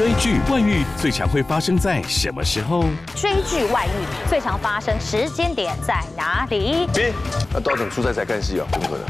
追剧外遇最常会发生在什么时候？追剧外遇最常发生时间点在哪里？别，那到等出差才干戏啊？工作的，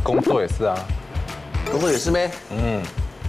工作也是啊，工作也是咩？嗯，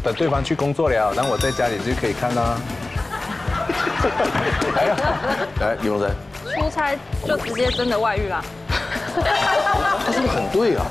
等对方去工作了，然后我在家里就可以看啦、啊。来呀，来李龙生，出差就直接真的外遇啦。他是不是很对啊？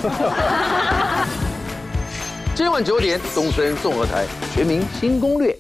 今晚九点，东森综合台全民新攻略。